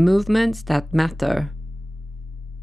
Movements that matter.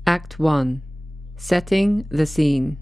Act 1 Setting the scene.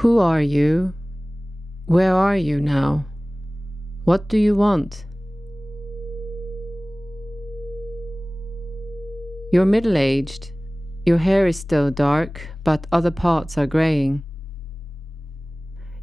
Who are you? Where are you now? What do you want? You're middle aged. Your hair is still dark, but other parts are graying.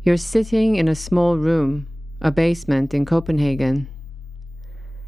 You're sitting in a small room, a basement in Copenhagen.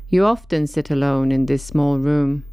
You often sit alone in this small room.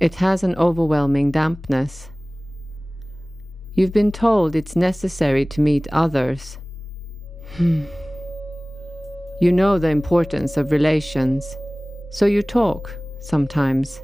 It has an overwhelming dampness. You've been told it's necessary to meet others. Hmm. You know the importance of relations, so you talk sometimes.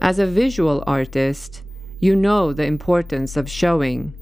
As a visual artist, you know the importance of showing,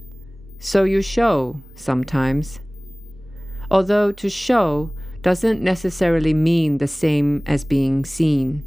so you show sometimes. Although to show doesn't necessarily mean the same as being seen.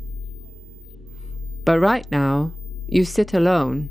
But right now, you sit alone.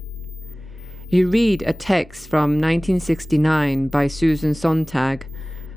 You read a text from 1969 by Susan Sontag,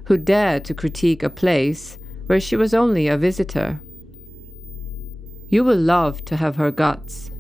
who dared to critique a place where she was only a visitor. You will love to have her guts.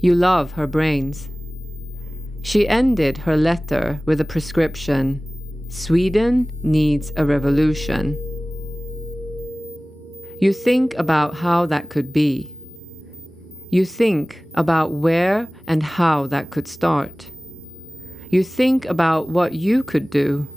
You love her brains. She ended her letter with a prescription Sweden needs a revolution. You think about how that could be. You think about where and how that could start. You think about what you could do.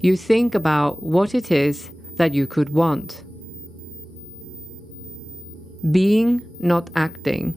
You think about what it is that you could want. Being, not acting.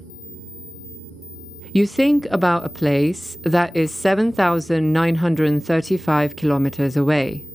You think about a place that is 7,935 kilometers away.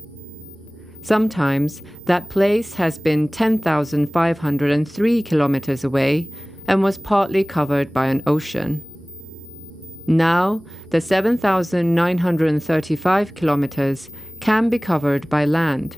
Sometimes that place has been 10,503 kilometers away and was partly covered by an ocean. Now, the 7,935 kilometers can be covered by land.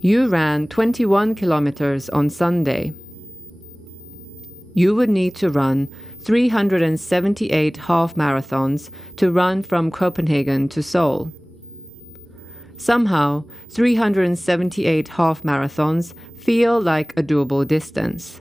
You ran 21 kilometers on Sunday. You would need to run 378 half marathons to run from Copenhagen to Seoul. Somehow, 378 half marathons feel like a doable distance.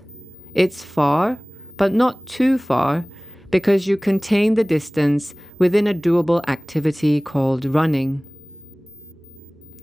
It's far, but not too far, because you contain the distance within a doable activity called running.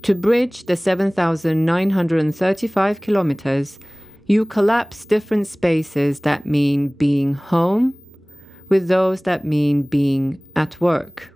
To bridge the 7,935 kilometers, you collapse different spaces that mean being home with those that mean being at work.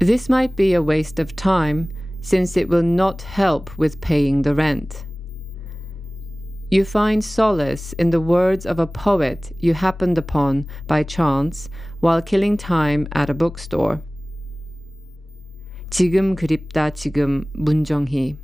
This might be a waste of time since it will not help with paying the rent. You find solace in the words of a poet you happened upon by chance while killing time at a bookstore. 지금 그립다 지금 문정희.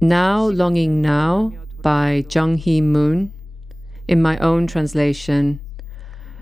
Now Longing Now by Jung Hee Moon, in my own translation,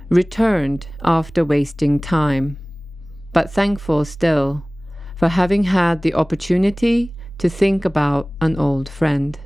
returned after wasting time but thankful still for having had the opportunity to think about an old friend.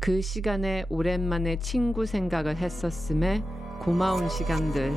그 시간에 오랜만에 친구 생각을 했었음에 고마운 시간들.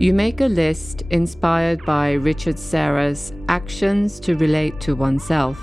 You make a list inspired by Richard Serra's Actions to Relate to Oneself.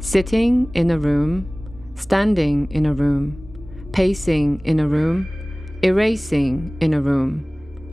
Sitting in a room, standing in a room, pacing in a room, erasing in a room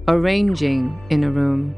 arranging in a room,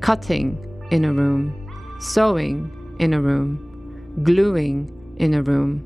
cutting in a room, sewing in a room, gluing in a room,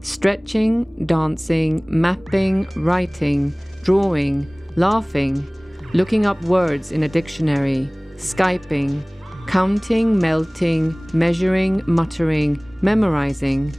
stretching, dancing, mapping, writing, drawing, laughing, looking up words in a dictionary, Skyping, counting, melting, measuring, muttering, memorizing,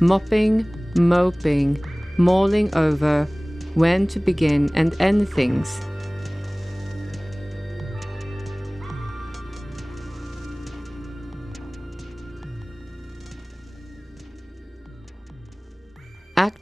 mopping, moping, mauling over, when to begin and end things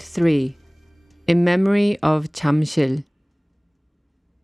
3 In Memory of Jamshil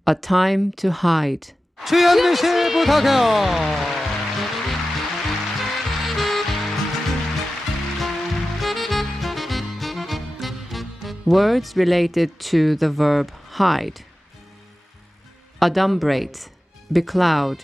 A Time to Hide. 주현미 씨 부탁해요. Words related to the verb hide. Adumbrate, becloud,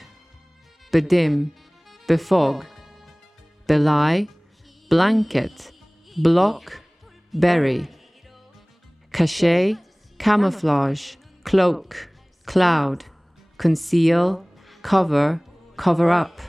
bedim, befog, belie, blanket, block, bury. Cachet, camouflage, cloak, cloud, conceal, cover, cover up.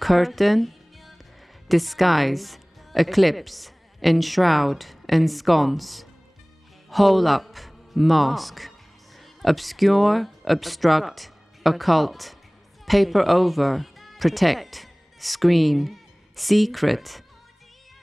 Curtain, disguise, eclipse, enshroud, ensconce. Hole up, mask. Obscure, obstruct, occult. Paper over, protect, screen, secret.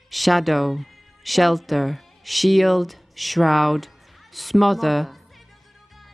Shadow, shelter, shield, shroud, smother,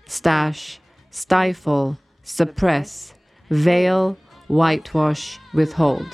stash, stifle, suppress, veil, whitewash, withhold.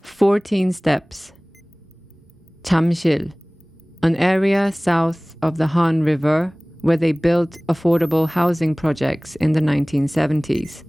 Fourteen steps. Chamsil, an area south of the Han River where they built affordable housing projects in the 1970s.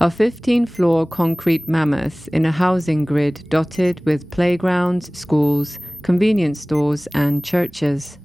A 15 floor concrete mammoth in a housing grid dotted with playgrounds, schools, convenience stores, and churches.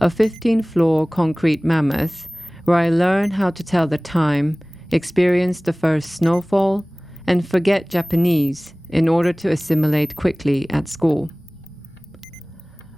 A 15 floor concrete mammoth where I learn how to tell the time, experience the first snowfall, and forget Japanese in order to assimilate quickly at school.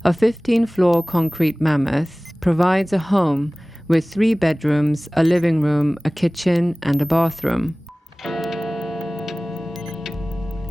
A 15 floor concrete mammoth provides a home with three bedrooms, a living room, a kitchen, and a bathroom.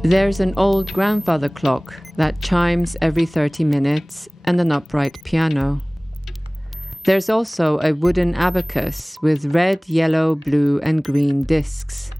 There's an old grandfather clock that chimes every 30 minutes and an upright piano. There's also a wooden abacus with red, yellow, blue, and green discs.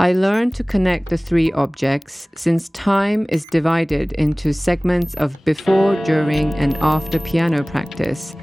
I learned to connect the three objects since time is divided into segments of before, during, and after piano practice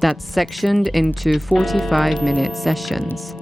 that's sectioned into 45 minute sessions.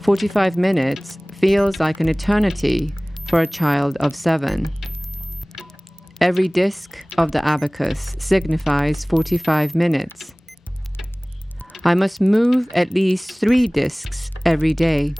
45 minutes feels like an eternity for a child of seven. Every disc of the abacus signifies 45 minutes. I must move at least three discs every day.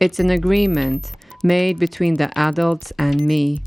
It's an agreement made between the adults and me.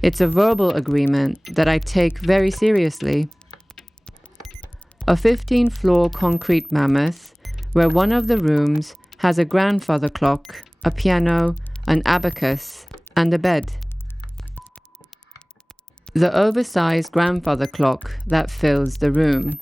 It's a verbal agreement that I take very seriously. A 15 floor concrete mammoth where one of the rooms has a grandfather clock, a piano, an abacus, and a bed. The oversized grandfather clock that fills the room.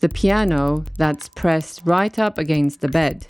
The piano that's pressed right up against the bed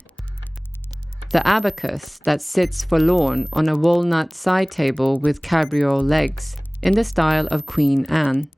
the abacus that sits forlorn on a walnut side table with cabriole legs, in the style of Queen Anne.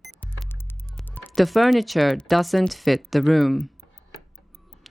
The furniture doesn't fit the room.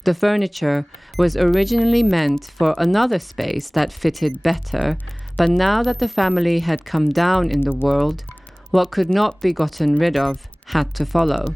The furniture was originally meant for another space that fitted better, but now that the family had come down in the world, what could not be gotten rid of had to follow.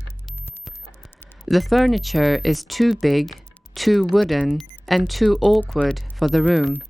The furniture is too big, too wooden, and too awkward for the room.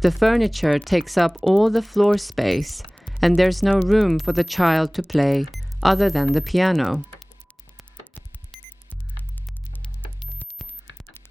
The furniture takes up all the floor space, and there's no room for the child to play other than the piano.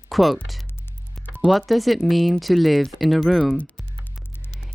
Quote What does it mean to live in a room?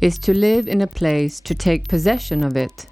Is to live in a place to take possession of it.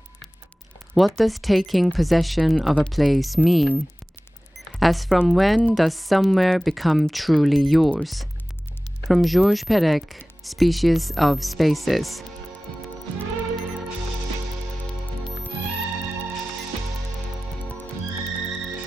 What does taking possession of a place mean? As from when does somewhere become truly yours? From Georges Perec, Species of Spaces.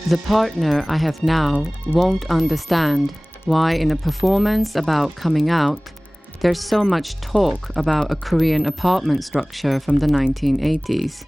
The partner I have now won't understand why, in a performance about coming out, there's so much talk about a Korean apartment structure from the 1980s.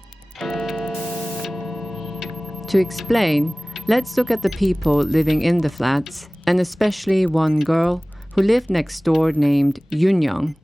To explain, Let's look at the people living in the flats, and especially one girl who lived next door named Young,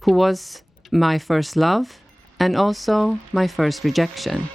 who was my first love and also my first rejection.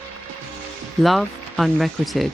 Love unrequited.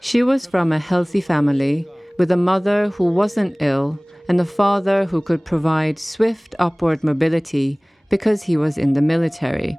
She was from a healthy family with a mother who wasn't ill and a father who could provide swift upward mobility because he was in the military.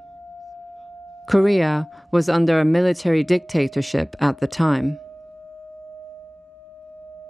Korea was under a military dictatorship at the time.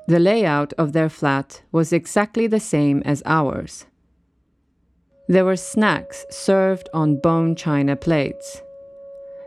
The layout of their flat was exactly the same as ours. There were snacks served on bone china plates.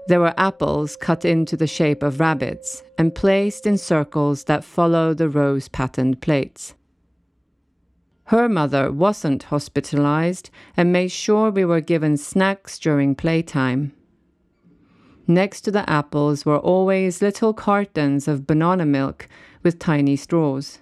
There were apples cut into the shape of rabbits and placed in circles that follow the rose patterned plates. Her mother wasn't hospitalized and made sure we were given snacks during playtime. Next to the apples were always little cartons of banana milk with tiny straws.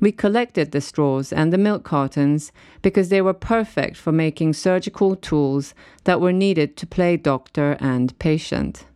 We collected the straws and the milk cartons because they were perfect for making surgical tools that were needed to play doctor and patient.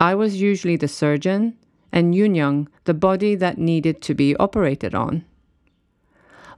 I was usually the surgeon, and Yunyang the body that needed to be operated on.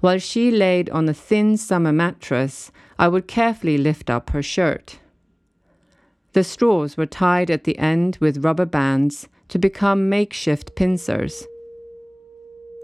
While she laid on a thin summer mattress, I would carefully lift up her shirt. The straws were tied at the end with rubber bands to become makeshift pincers.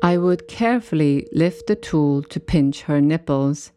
I would carefully lift the tool to pinch her nipples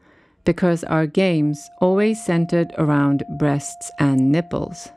because our games always centered around breasts and nipples.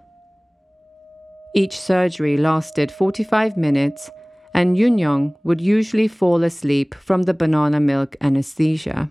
Each surgery lasted 45 minutes, and Yunyong would usually fall asleep from the banana milk anesthesia.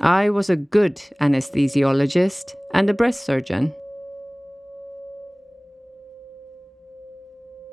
I was a good anesthesiologist and a breast surgeon.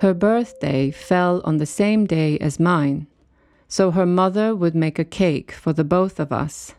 Her birthday fell on the same day as mine, so her mother would make a cake for the both of us.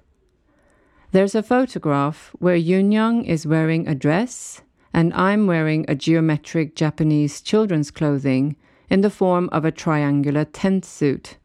There's a photograph where Yunyang is wearing a dress and I'm wearing a geometric Japanese children's clothing in the form of a triangular tent suit.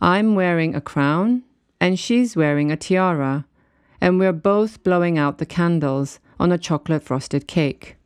I'm wearing a crown and she's wearing a tiara, and we're both blowing out the candles on a chocolate frosted cake.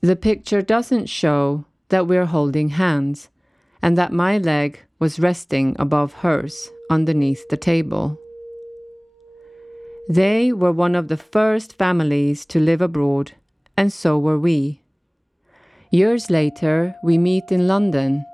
The picture doesn't show that we're holding hands and that my leg was resting above hers underneath the table. They were one of the first families to live abroad, and so were we. Years later, we meet in London,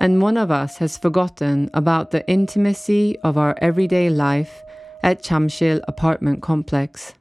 and one of us has forgotten about the intimacy of our everyday life at Chamshil apartment complex.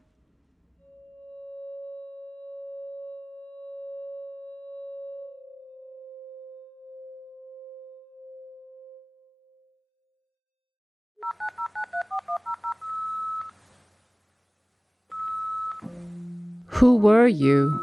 Who were you?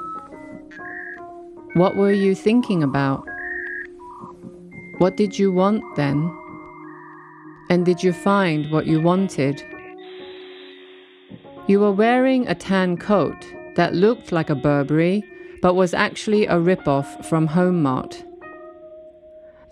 What were you thinking about? What did you want then? And did you find what you wanted? You were wearing a tan coat that looked like a Burberry, but was actually a rip-off from Home Mart.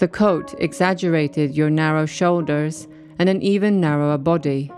The coat exaggerated your narrow shoulders and an even narrower body.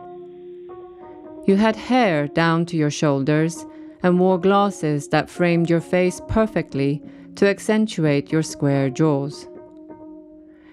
You had hair down to your shoulders and wore glasses that framed your face perfectly to accentuate your square jaws.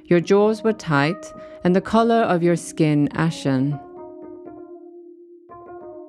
Your jaws were tight and the color of your skin ashen.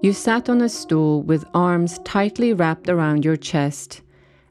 You sat on a stool with arms tightly wrapped around your chest,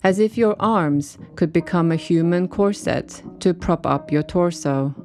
as if your arms could become a human corset to prop up your torso.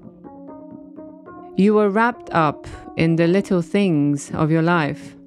You were wrapped up in the little things of your life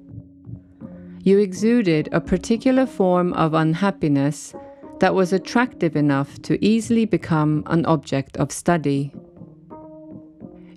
you exuded a particular form of unhappiness that was attractive enough to easily become an object of study.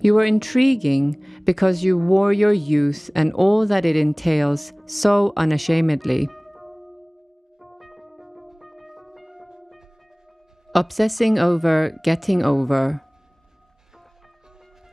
You were intriguing because you wore your youth and all that it entails so unashamedly. Obsessing over getting over.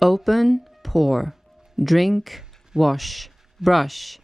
Open, pour, drink, wash, brush,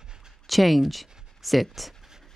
change, sit,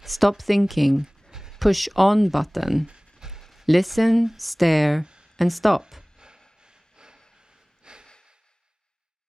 stop thinking, push on button, listen, stare, and stop.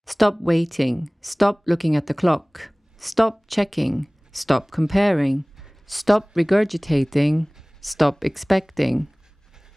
Stop waiting, stop looking at the clock, stop checking, stop comparing, stop regurgitating, stop expecting,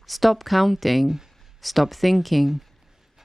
stop counting, stop thinking,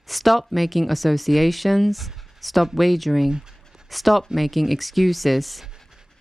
stop making associations, stop wagering, stop making excuses,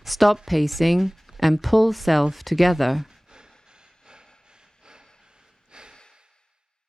Stop pacing and pull self together.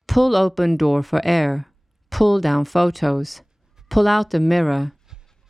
Pull open door for air. Pull down photos. Pull out the mirror.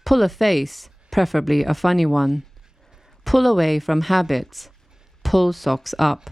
Pull a face, preferably a funny one. Pull away from habits. Pull socks up.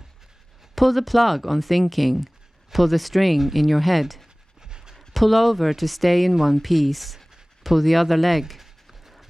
Pull the plug on thinking. Pull the string in your head. Pull over to stay in one piece. Pull the other leg.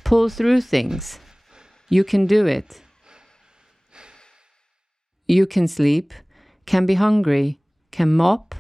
Pull through things. You can do it. You can sleep, can be hungry, can mop,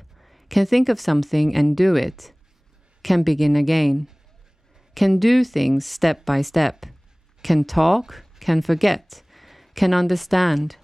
can think of something and do it, can begin again, can do things step by step, can talk, can forget, can understand,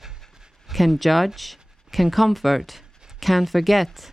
can judge, can comfort, can forget,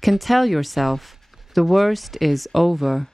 can tell yourself the worst is over.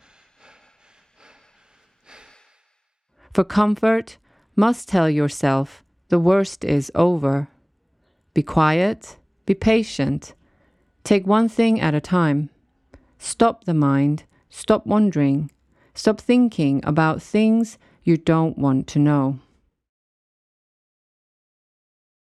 For comfort, must tell yourself the worst is over. Be quiet, be patient, take one thing at a time. Stop the mind, stop wondering, stop thinking about things you don't want to know.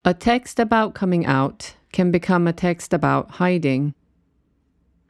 A text about coming out can become a text about hiding.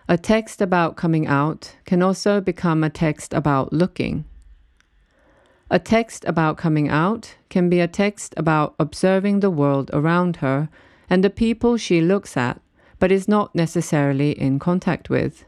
A text about coming out can also become a text about looking. A text about coming out can be a text about observing the world around her and the people she looks at, but is not necessarily in contact with.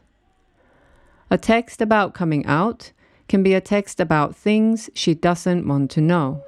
A text about coming out can be a text about things she doesn't want to know.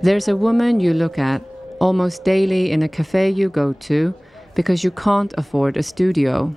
There's a woman you look at almost daily in a cafe you go to because you can't afford a studio.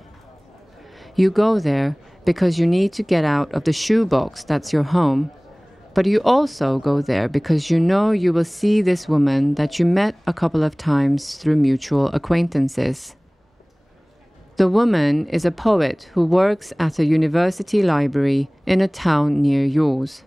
You go there because you need to get out of the shoebox that's your home, but you also go there because you know you will see this woman that you met a couple of times through mutual acquaintances. The woman is a poet who works at a university library in a town near yours.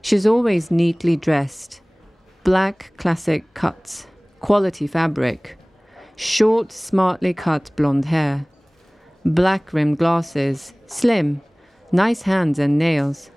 She's always neatly dressed, black classic cuts, quality fabric, short, smartly cut blonde hair black rimmed glasses, slim, nice hands and nails.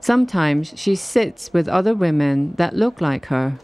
Sometimes she sits with other women that look like her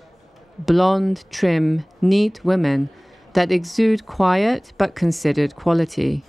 blonde, trim, neat women that exude quiet but considered quality.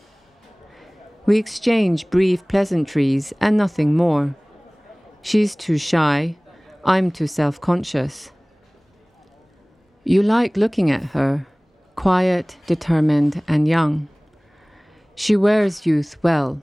We exchange brief pleasantries and nothing more. She's too shy, I'm too self conscious. You like looking at her, quiet, determined, and young. She wears youth well,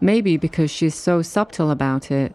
maybe because she's so subtle about it.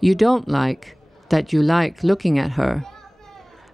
You don't like that you like looking at her.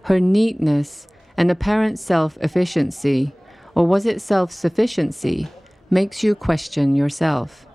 Her neatness and apparent self efficiency, or was it self sufficiency, makes you question yourself.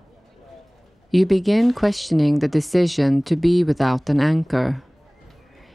You begin questioning the decision to be without an anchor.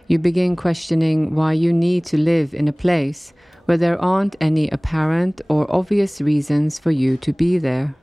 You begin questioning why you need to live in a place where there aren't any apparent or obvious reasons for you to be there.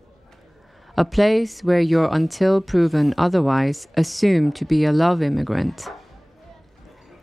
A place where you're, until proven otherwise, assumed to be a love immigrant.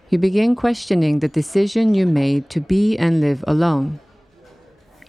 You begin questioning the decision you made to be and live alone.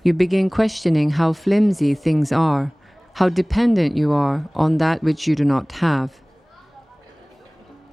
You begin questioning how flimsy things are, how dependent you are on that which you do not have.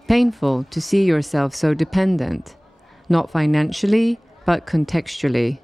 Painful to see yourself so dependent, not financially, but contextually.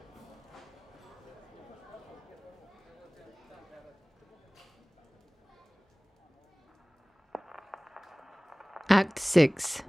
Act 6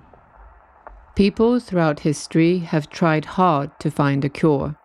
People throughout history have tried hard to find a cure.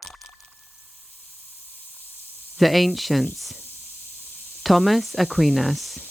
The Ancients. Thomas Aquinas.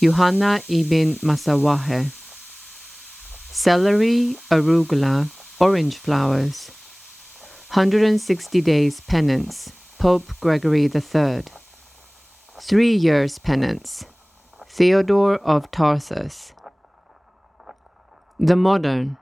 Johanna ibn Masawaih Celery, arugula, orange flowers 160 Days Penance, Pope Gregory III. Three Years Penance, Theodore of Tarsus. The Modern,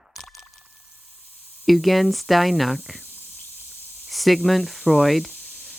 Eugen Steinach, Sigmund Freud,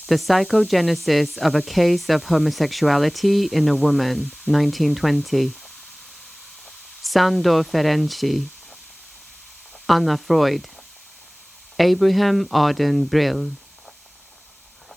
The Psychogenesis of a Case of Homosexuality in a Woman, 1920. Sandor Ferenczi, Anna Freud. Abraham Arden Brill,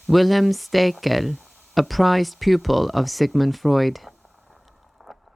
Wilhelm Stekel, a prized pupil of Sigmund Freud,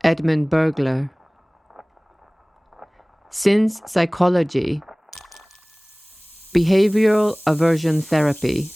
Edmund Bergler. Since psychology, behavioral aversion therapy,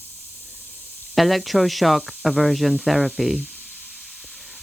electroshock aversion therapy,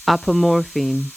apomorphine,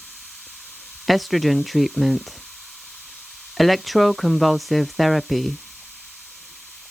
estrogen treatment, electroconvulsive therapy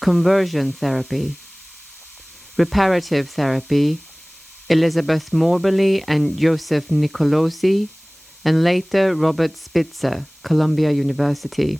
conversion therapy, reparative therapy, Elizabeth Moberly and Joseph Nicolosi, and later Robert Spitzer, Columbia University.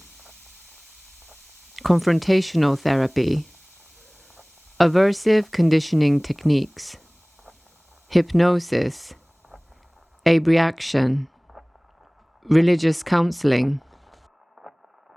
Confrontational therapy, aversive conditioning techniques, hypnosis, abreaction, religious counseling.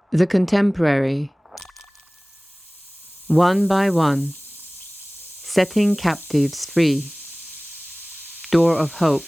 The contemporary, one by one, setting captives free, door of hope,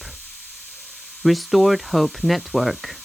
restored hope network,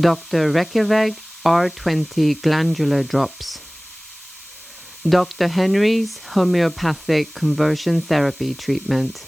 Dr. Reckeweg R20 glandular drops, Dr. Henry's homeopathic conversion therapy treatment,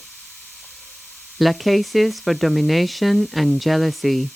Lachesis for domination and jealousy,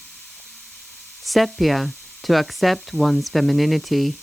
Sepia to accept one's femininity,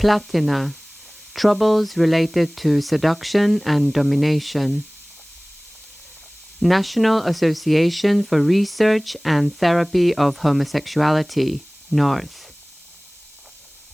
Platina, troubles related to seduction and domination. National Association for Research and Therapy of Homosexuality, NARTH.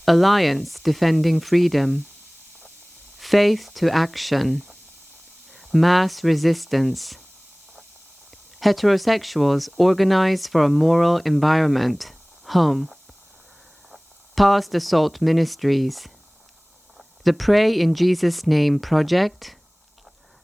Alliance Defending Freedom. Faith to Action. Mass Resistance. Heterosexuals organize for a moral environment, home. Past Assault Ministries. The Pray in Jesus' Name Project.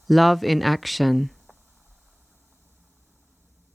Love in Action.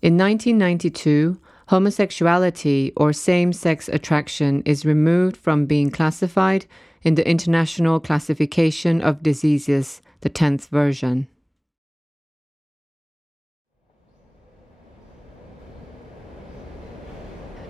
In 1992, homosexuality or same sex attraction is removed from being classified in the International Classification of Diseases, the 10th version.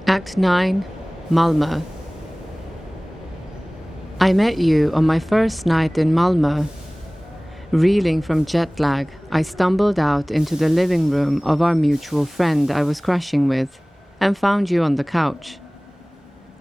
Act 9 Malmö. I met you on my first night in Malmö. Reeling from jet lag, I stumbled out into the living room of our mutual friend I was crashing with and found you on the couch.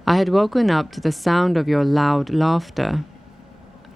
I had woken up to the sound of your loud laughter.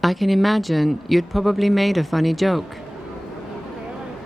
I can imagine you'd probably made a funny joke.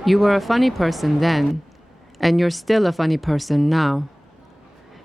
You were a funny person then, and you're still a funny person now.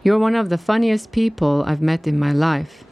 You're one of the funniest people I've met in my life.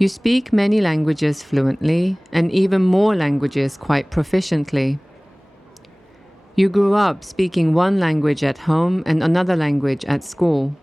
You speak many languages fluently and even more languages quite proficiently. You grew up speaking one language at home and another language at school.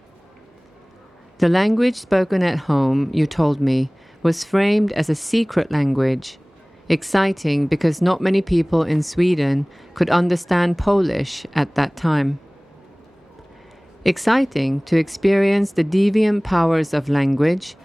The language spoken at home, you told me, was framed as a secret language, exciting because not many people in Sweden could understand Polish at that time. Exciting to experience the deviant powers of language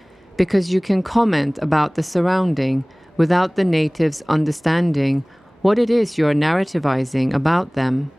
because you can comment about the surrounding without the natives understanding what it is you're narrativizing about them.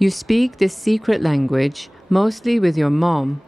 You speak this secret language mostly with your mom.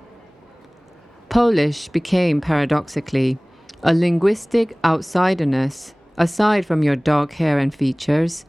Polish became paradoxically a linguistic outsiderness aside from your dark hair and features,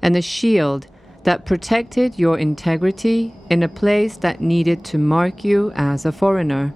and a shield that protected your integrity in a place that needed to mark you as a foreigner.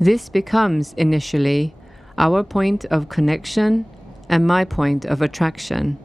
This becomes initially our point of connection and my point of attraction.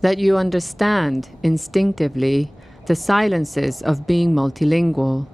That you understand instinctively the silences of being multilingual,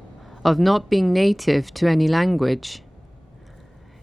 of not being native to any language.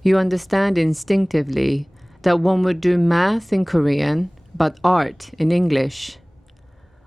You understand instinctively that one would do math in Korean but art in English,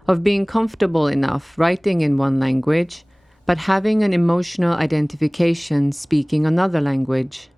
of being comfortable enough writing in one language but having an emotional identification speaking another language.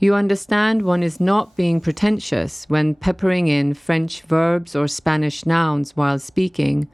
You understand one is not being pretentious when peppering in French verbs or Spanish nouns while speaking,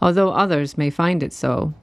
although others may find it so.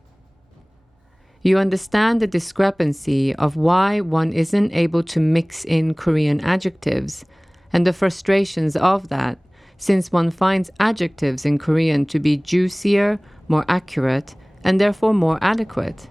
You understand the discrepancy of why one isn't able to mix in Korean adjectives and the frustrations of that, since one finds adjectives in Korean to be juicier, more accurate, and therefore more adequate.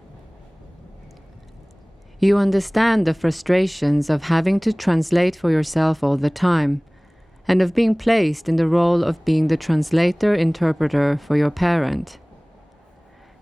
You understand the frustrations of having to translate for yourself all the time, and of being placed in the role of being the translator interpreter for your parent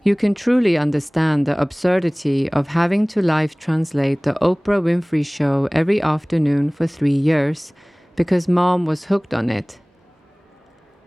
you can truly understand the absurdity of having to live translate the Oprah Winfrey show every afternoon for three years because mom was hooked on it.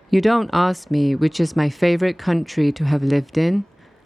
You don't ask me which is my favorite country to have lived in,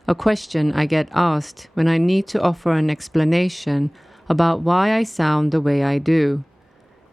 a question I get asked when I need to offer an explanation about why I sound the way I do,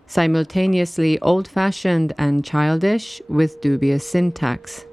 simultaneously old fashioned and childish with dubious syntax.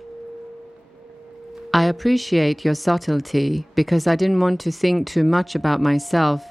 I appreciate your subtlety because I didn't want to think too much about myself,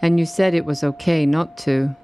and you said it was okay not to.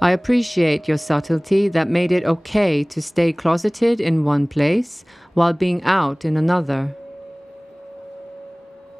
I appreciate your subtlety that made it okay to stay closeted in one place while being out in another.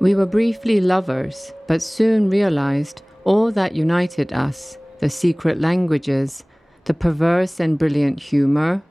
We were briefly lovers, but soon realized all that united us the secret languages, the perverse and brilliant humor,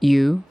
you,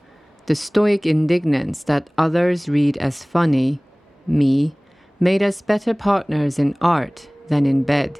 the stoic indignance that others read as funny, me, made us better partners in art than in bed.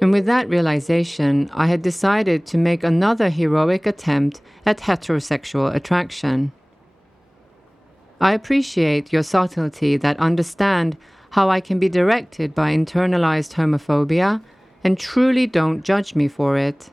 And with that realization, I had decided to make another heroic attempt at heterosexual attraction. I appreciate your subtlety that understand how I can be directed by internalized homophobia and truly don't judge me for it.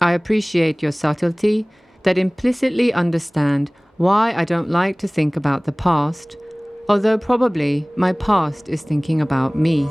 I appreciate your subtlety that implicitly understand why I don't like to think about the past, although probably my past is thinking about me.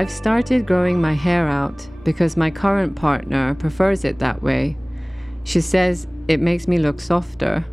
I've started growing my hair out because my current partner prefers it that way. She says it makes me look softer.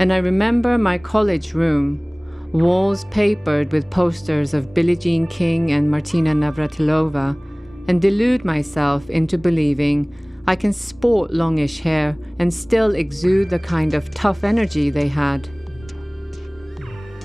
And I remember my college room, walls papered with posters of Billie Jean King and Martina Navratilova, and delude myself into believing I can sport longish hair and still exude the kind of tough energy they had.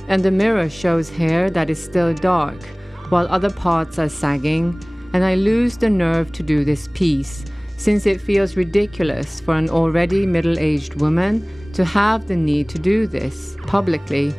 And the mirror shows hair that is still dark while other parts are sagging, and I lose the nerve to do this piece, since it feels ridiculous for an already middle aged woman to have the need to do this publicly.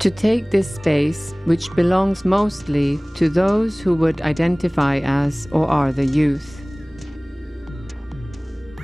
To take this space, which belongs mostly to those who would identify as or are the youth.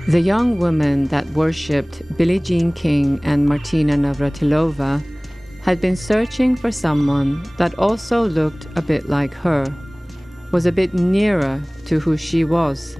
The young women that worshipped Billie Jean King and Martina Navratilova had been searching for someone that also looked a bit like her, was a bit nearer to who she was.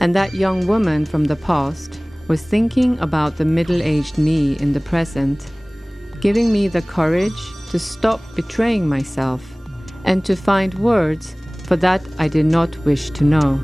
And that young woman from the past was thinking about the middle aged me in the present, giving me the courage to stop betraying myself and to find words for that I did not wish to know.